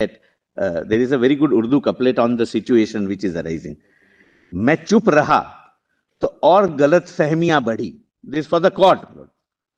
that uh, there is a very good Urdu couplet on the situation which is arising. میں چپ رہا تو اور غلط فہمیاں بڑھی this for the cat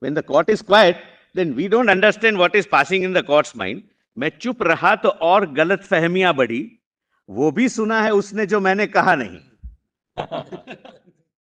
when the cat is quiet then we don't understand what is passing in the cat's mind میں چپ رہا تو اور غلط فہمیاں بڑھی وہ بھی سنا ہے اس نے جو میں نے کہا نہیں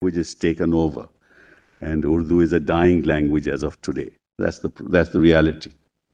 which is taken over and Urdu is a dying language as of today. That's the that's the reality.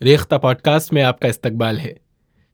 Rekhta podcast میں آپ کا استقبال ہے۔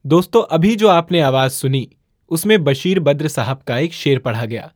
دوستو، ابھی جو آپ نے آواز سنی، اس میں بشیر بدر صاحب کا ایک شعر پڑھا گیا۔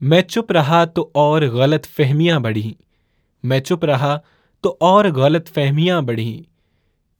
میں چپ رہا تو اور غلط فہمیاں بڑھیں۔ میں چپ رہا تو اور غلط فہمیاں بڑھیں۔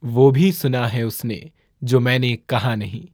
وہ بھی سنا ہے اس نے جو میں نے کہا نہیں۔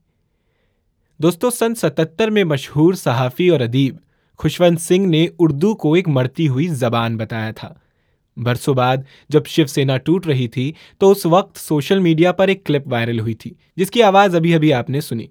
دوستو، سن ستتر میں مشہور صحافی اور ادیب خوشونت سنگھ نے اردو کو ایک مرتی ہوئی زبان بتایا تھا۔ برسوں بعد جب شیو سینا ٹوٹ رہی تھی تو اس وقت سوشل میڈیا پر ایک کلپ وائرل ہوئی تھی، جس کی آواز ابھی ابھی آپ نے سنی۔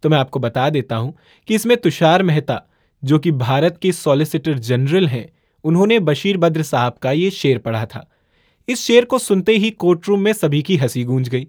تو میں آپ کو بتا دیتا ہوں کہ اس میں تشار مہتا، جو کہ بھارت کے سالیسیٹر جنرل ہیں، انہوں نے بشیر بدر صاحب کا یہ شعر پڑھا تھا۔ اس شعر کو سنتے ہی کوٹ روم میں سبھی کی ہنسی گونج گئی۔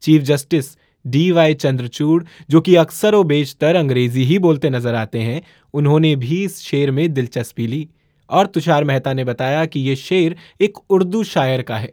Chief justice D Y Chandrachud جو کہ اکثر و بیشتر انگریزی ہی بولتے نظر آتے ہیں، انہوں نے بھی اس شعر میں دلچسپی لی۔ اور تشار مہتا نے بتایا کہ یہ شعر ایک اردو شاعر کا ہے،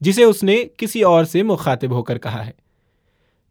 جسے اس نے کسی اور سے مخاطب ہو کر کہا ہے۔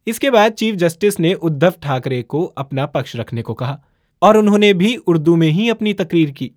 اس کے بعد چیف جسٹس نے ادھو ٹھاکرے کو اپنا پکش رکھنے کو کہا اور انہوں نے بھی اردو میں ہی اپنی تقریر کی۔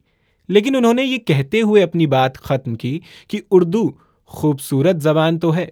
لیکن انہوں نے یہ کہتے ہوئے اپنی بات ختم کی کہ اردو خوبصورت زبان تو ہے،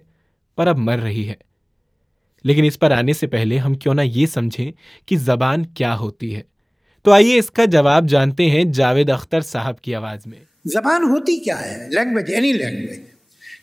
پر اب مر رہی ہے۔ لیکن اس پر آنے سے پہلے ہم کیوں نہ یہ سمجھیں کہ زبان کیا ہوتی ہے۔ تو آئیے اس کا جواب جانتے ہیں جاوید اختر صاحب کی آواز میں۔ زبان ہوتی کیا ہے؟ لینگویج اینی لینگویج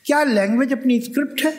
کیا لینگویج اپنی اسکرپٹ ہے؟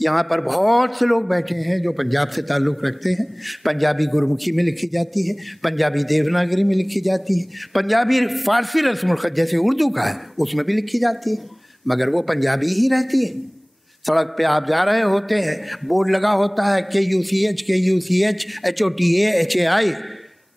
یہاں پر بہت سے لوگ بیٹھے ہیں جو پنجاب سے تعلق رکھتے ہیں۔ پنجابی گرمکھی میں لکھی جاتی ہے، پنجابی دیوناگری میں لکھی جاتی ہے۔ پنجابی فارسی رسم الخط جیسے اردو کا ہے، اس میں بھی لکھی جاتی ہے، مگر وہ پنجابی ہی رہتی ہے۔ سڑک پہ آپ جا رہے ہوتے ہیں، بورڈ لگا ہوتا ہے K U C H K U C H H O T A H A I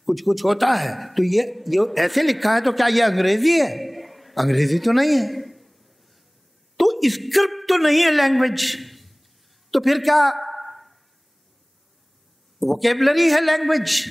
کچھ کچھ ہوتا ہے۔ تو یہ جو ایسے لکھا ہے تو کیا یہ انگریزی ہے؟ انگریزی تو نہیں ہے۔ تو اسکرپٹ تو نہیں ہے لینگویج۔ تو پھر کیا وکیبلری ہے لینگویج؟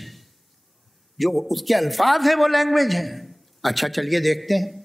جو اس کے الفاظ ہیں وہ لینگویج ہیں۔ اچھا چلیے دیکھتے ہیں۔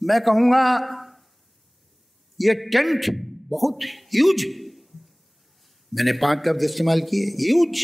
میں کہوں گا، یہ ٹینٹ بہت ہیوج میں نے پانچ لفظ استعمال کیے۔ ہیوج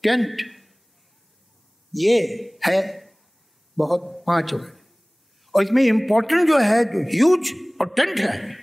ٹینٹ یہ ہے بہت پانچ ہو گئے۔ اور اس میں امپورٹنٹ جو ہے، جو ہیوج اور ٹینٹ ہے،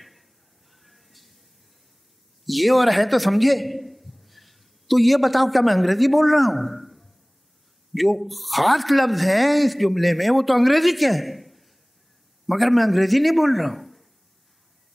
یہ اور ہے تو سمجھے۔ تو یہ بتاؤ، کیا میں انگریزی بول رہا ہوں؟ جو خاص لفظ ہیں اس جملے میں، وہ تو انگریزی کے ہیں۔ مگر میں انگریزی نہیں بول رہا ہوں۔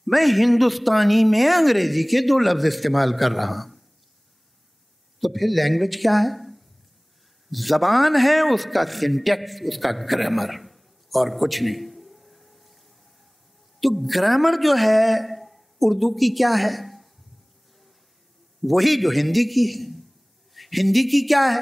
میں ہندوستانی میں انگریزی کے دو لفظ استعمال کر رہا ہوں۔ تو پھر لینگویج کیا ہے؟ زبان ہے، اس کا سنٹیکس اس کا گرامر اور کچھ نہیں۔ تو گرامر جو ہے، اردو کی کیا ہے؟ وہی جو ہندی کی ہے۔ ہندی کی کیا ہے؟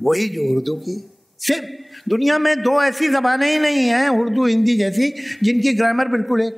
وہی جو اردو کی۔ صرف دنیا میں دو ایسی زبانیں ہی نہیں ہیں، اردو، ہندی جیسی، جن کی گرامر بالکل ایک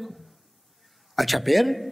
اچھا پھر،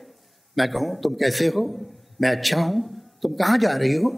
میں کہوں، تم کیسے ہو؟ میں اچھا ہوں، تم کہاں جا رہی ہو؟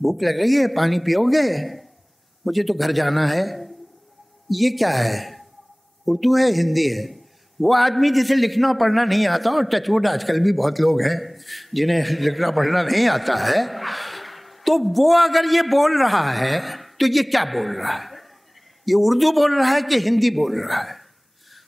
بھوک لگ رہی ہے، پانی پیو گے؟ مجھے تو گھر جانا ہے۔ یہ کیا ہے؟ اردو ہے، ہندی ہے۔ وہ آدمی جسے لکھنا پڑھنا نہیں آتا، اور ٹچ ووڈ آج کل بھی بہت لوگ ہیں جنہیں لکھنا پڑھنا نہیں آتا ہے، تو وہ اگر یہ بول رہا ہے، تو یہ کیا بول رہا ہے؟ یہ اردو بول رہا ہے کہ ہندی بول رہا ہے؟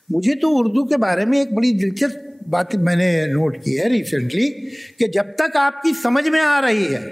مجھے تو اردو کے بارے میں ایک بڑی دلچسپ بات میں نے نوٹ کی ہے ریسنٹلی، کہ جب تک آپ کی سمجھ میں آ رہی ہے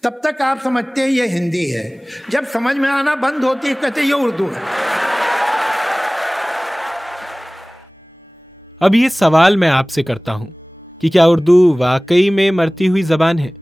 تب تک آپ سمجھتے ہیں یہ ہندی ہے۔ جب سمجھ میں آنا بند ہوتی ہے، کہتے یہ اردو ہے۔ اب یہ سوال میں آپ سے کرتا ہوں کہ کیا اردو واقعی میں مرتی ہوئی زبان ہے؟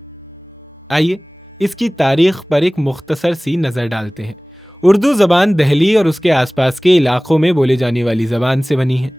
آئیے اس کی تاریخ پر ایک مختصر سی نظر ڈالتے ہیں۔ اردو زبان دہلی اور اس کے آس پاس کے علاقوں میں بولے جانے والی زبان سے بنی ہے۔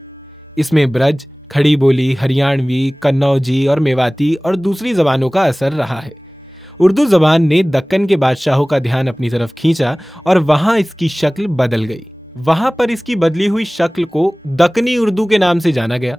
اس میں برج، کھڑی بولی، ہریانوی، کنوجی اور میواتی اور دوسری زبانوں کا اثر رہا ہے۔ اردو زبان نے دکن کے بادشاہوں کا دھیان اپنی طرف کھینچا اور وہاں اس کی شکل بدل گئی۔ وہاں پر اس کی بدلی ہوئی شکل کو دکنی اردو کے نام سے جانا گیا۔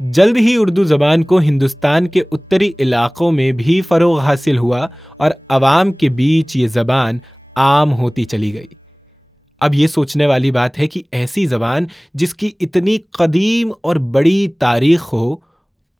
جلد ہی اردو زبان کو ہندوستان کے اتری علاقوں میں بھی فروغ حاصل ہوا اور عوام کے بیچ یہ زبان عام ہوتی چلی گئی۔ اب یہ سوچنے والی بات ہے کہ ایسی زبان جس کی اتنی قدیم اور بڑی تاریخ ہو،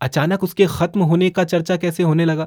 اچانک اس کے ختم ہونے کا چرچا کیسے ہونے لگا؟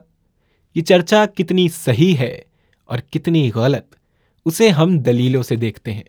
یہ چرچا کتنی صحیح ہے اور کتنی غلط، اسے ہم دلیلوں سے دیکھتے ہیں۔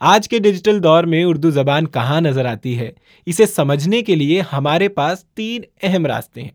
آج کے ڈیجیٹل دور میں اردو زبان کہاں نظر آتی ہے، اسے سمجھنے کے لیے ہمارے پاس تین اہم راستے ہیں۔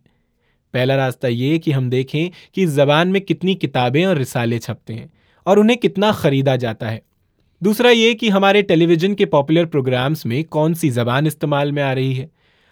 پہلا راستہ یہ کہ ہم دیکھیں کہ اس زبان میں کتنی کتابیں اور رسالے چھپتے ہیں اور انہیں کتنا خریدا جاتا ہے۔ دوسرا یہ کہ ہمارے ٹیلی ویژن کے پاپولر پروگرامز میں کون سی زبان استعمال میں آ رہی ہے۔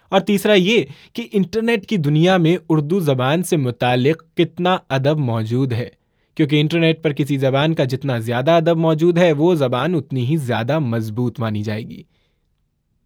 اور تیسرا یہ کہ انٹرنیٹ کی دنیا میں اردو زبان سے متعلق کتنا ادب موجود ہے۔ کیونکہ انٹرنیٹ پر کسی زبان کا جتنا زیادہ ادب موجود ہے، وہ زبان اتنی ہی زیادہ مضبوط مانی جائے گی۔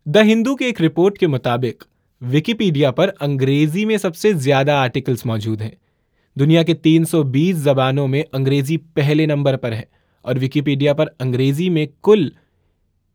دا ہندو کے ایک رپورٹ کے مطابق وکیپیڈیا پر انگریزی میں سب سے زیادہ آرٹیکلز موجود ہیں۔ دنیا کے تین سو بیس زبانوں میں انگریزی پہلے نمبر پر ہے اور وکیپیڈیا پر انگریزی میں کل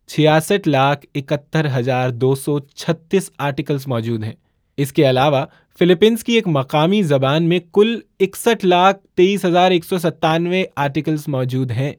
چھیاسٹھ لاکھ اکہتر ہزار دو سو چھتیس آرٹیکلس موجود ہیں۔ اس کے علاوہ فلپینس کی ایک مقامی زبان میں کل اکسٹھ لاکھ تیئیس ہزار ایک سو ستانوے آرٹیکلس موجود ہیں۔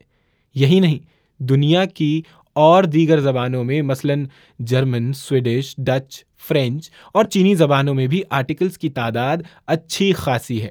یہی نہیں، دنیا کی اور دیگر زبانوں میں، مثلا جرمن، سویڈش، ڈچ، فرینچ اور چینی زبانوں میں بھی آرٹیکلس کی تعداد اچھی خاصی ہے۔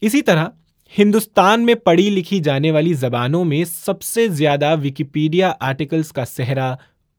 اسی طرح ہندوستان میں پڑھی لکھی جانے والی زبانوں میں سب سے زیادہ وکیپیڈیا آرٹیکلس کا صحرا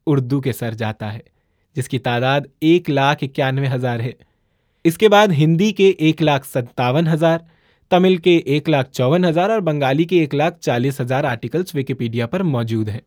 اردو کے سر جاتا ہے، جس کی تعداد ایک لاکھ اکیانوے ہزار ہے۔ اس کے بعد ہندی کے ایک لاکھ ستاون ہزار، تمل کے ایک لاکھ چون ہزار اور بنگالی کے ایک لاکھ چالیس ہزار آرٹیکلس وکیپیڈیا پر موجود ہیں۔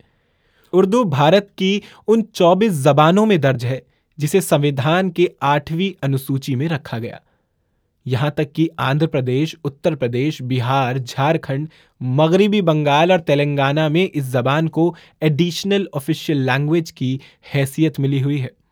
اردو بھارت کی ان چوبیس زبانوں میں درج ہے، جسے سمویدھان کے آٹھویں انوسوچی میں رکھا گیا۔ یہاں تک کہ آندھر پردیش، اتر پردیش، بہار، جھارکھنڈ، مغربی بنگال اور تلنگانہ میں اس زبان کو ایڈیشنل آفیشیل لینگویج کی حیثیت ملی ہوئی ہے۔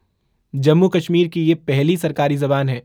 جموں کشمیر کی یہ پہلی سرکاری زبان ہے۔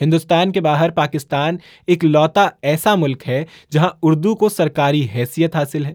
ہندوستان کے باہر پاکستان ایک لوتا ایسا ملک ہے جہاں اردو کو سرکاری حیثیت حاصل ہے۔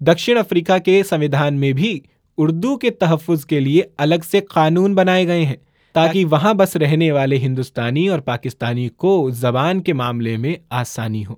دکشن افریقہ کے سمویدھان میں بھی اردو کے تحفظ کے لیے الگ سے قانون بنائے گئے ہیں۔ تاکہ وہاں بس رہنے والے ہندوستانی اور پاکستانی کو زبان کے معاملے میں آسانی ہو۔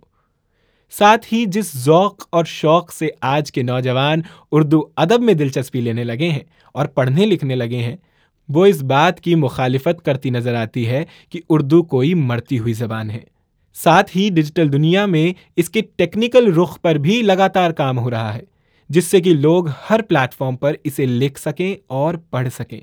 ساتھ ہی جس ذوق اور شوق سے آج کے نوجوان اردو ادب میں دلچسپی لینے لگے ہیں اور پڑھنے لکھنے لگے ہیں، وہ اس بات کی مخالفت کرتی نظر آتی ہے کہ اردو کوئی مرتی ہوئی زبان ہے۔ ساتھ ہی ڈیجیٹل دنیا میں اس کے ٹیکنیکل رخ پر بھی لگاتار کام ہو رہا ہے، جس سے کہ لوگ ہر پلیٹ فارم پر اسے لکھ سکیں اور پڑھ سکیں۔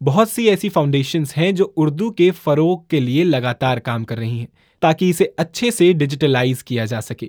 بہت سی ایسی فاؤنڈیشنز ہیں جو اردو کے فروغ کے لیے لگاتار کام کر رہی ہیں تاکہ اسے اچھے سے ڈیجیٹلائز کیا جا سکے۔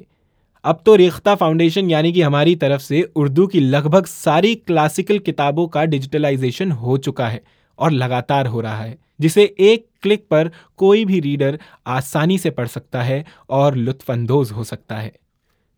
اب تو ریختہ فاؤنڈیشن یعنی کہ ہماری طرف سے اردو کی لگ بھگ ساری کلاسیکل کتابوں کا ڈیجیٹلائزیشن ہو چکا ہے اور لگاتار ہو رہا ہے، جسے ایک کلک پر کوئی بھی ریڈر آسانی سے پڑھ سکتا ہے اور لطف اندوز ہو سکتا ہے۔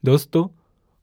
دوستو،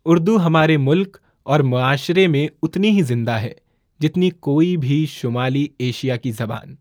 اردو ہمارے ملک اور معاشرے میں اتنی ہی زندہ ہے۔ جتنی کوئی بھی شمالی ایشیا کی زبان۔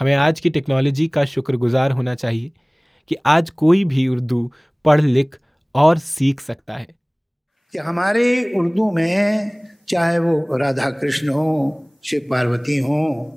ہمیں آج کی ٹیکنالوجی کا شکر گزار ہونا چاہیے کہ آج کوئی بھی اردو پڑھ، لکھ اور سیکھ سکتا ہے۔ کہ ہمارے اردو میں چاہے وہ رادھا کرشن ہوں شیو پاروتی ہوں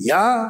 یا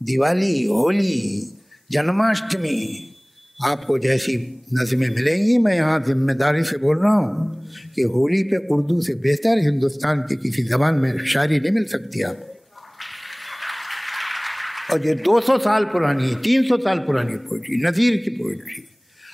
دیوالی، ہولی، جنماشٹمی آپ کو جیسی نظمیں ملیں گی، میں یہاں ذمہ داری سے بول رہا ہوں کہ ہولی پہ اردو سے بہتر ہندوستان کی کسی زبان میں شاعری نہیں مل سکتی آپ اور یہ دو سو سال پرانی تین سو سال پرانی پوئٹری، نذیر کی پوئٹری۔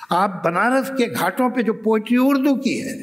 آپ بنارس کے گھاٹوں پہ جو پوئٹری اردو کی ہے،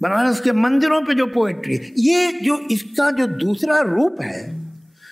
بنارس کے مندروں پہ جو پوئٹری، یہ جو اس کا جو دوسرا روپ ہے،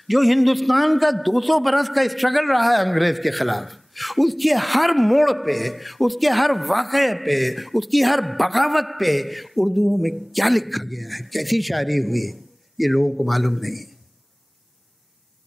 جو ہندوستان کا دو سو برس کا اسٹرگل رہا ہے انگریز کے خلاف اس کے ہر موڑ پہ، اس کے ہر واقعے پہ، اس کی ہر بغاوت پہ اردو میں کیا لکھا گیا ہے؟ کیسی شاعری ہوئی؟ یہ لوگوں کو معلوم نہیں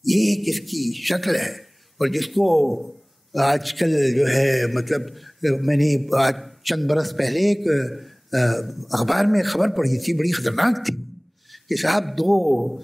یہ ایک اس کی شکل ہے اور جس کو آج کل جو ہے مطلب میں نے آج چند برس پہلے ایک اخبار میں خبر پڑھی تھی، بڑی خطرناک تھی کہ صاحب دو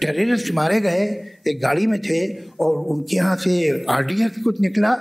ٹیررسٹ مارے گئے، ایک گاڑی میں تھے اور ان کے یہاں سے آر ڈی ایف کچھ نکلا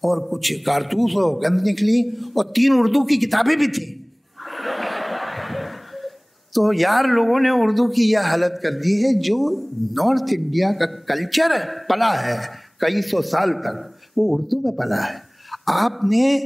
اور کچھ کارتوس اور گند نکلی اور تین اردو کی کتابیں بھی تھیں۔ تو یار لوگوں نے اردو کی یہ حالت کر دی ہے، جو نارتھ انڈیا کا کلچر پلا ہے، کئی سو سال تک وہ اردو میں پلا ہے۔ آپ نے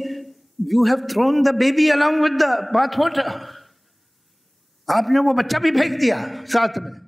you have thrown the baby along with the bath water آپ نے وہ بچہ بھی پھینک دیا ساتھ میں۔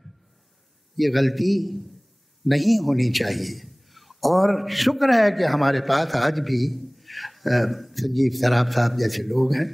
یہ غلطی نہیں ہونی چاہیے۔ اور شکر ہے کہ ہمارے پاس آج بھی سنجیو سراب صاحب جیسے لوگ ہیں۔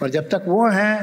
اور جب تک وہ ہیں،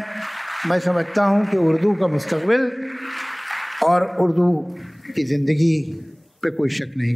میں سمجھتا ہوں کہ اردو کا مستقبل اور اردو کی زندگی پہ کوئی شک نہیں۔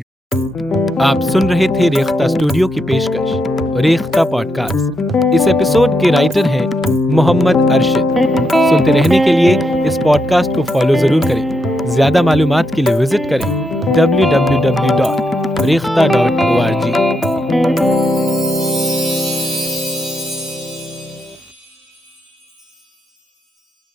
آپ سن رہے تھے ریختہ اسٹوڈیو کی پیشکش، ریختہ پوڈ کاسٹ اس ایپیسوڈ کے رائٹر ہیں محمد ارشد۔ سنتے رہنے کے لیے اس پوڈ کاسٹ کو فالو ضرور کریں۔ زیادہ معلومات کے لیے وزٹ کریں W W W dot Rekhta dot O R G